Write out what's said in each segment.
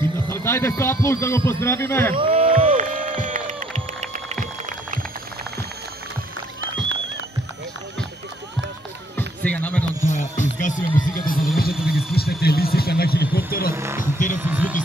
Дајте со аплуз да го поздравиме. Сега намерно да изгасиме музиката за да можете да ги слушнете лисите на хеликоптерот. Интересен да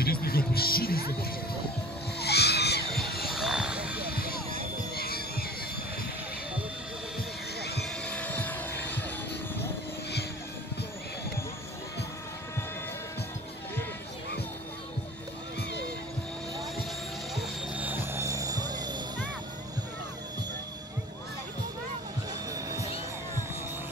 They just need to pursue this.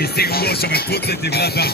И сега го ќе ме подсети, брата.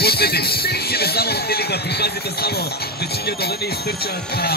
Подсети. Ќе ме само дели да припазите само дечињето да не истрчаат на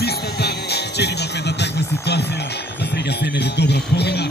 пистата. Вчера имавме една таква ситуација, за сега се не ви добра помина.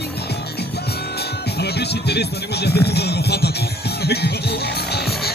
Ама беше интересно, не може да да го фатат. Ти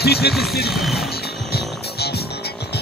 Тишете седите.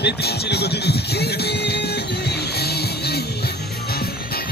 Дете кучине годините.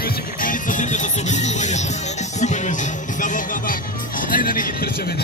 Иначе приканица детето со обезумувањето. Escucha, mi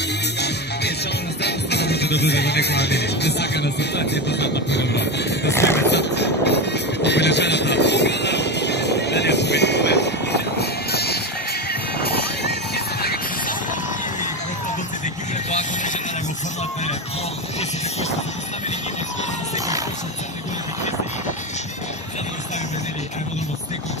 Thank you.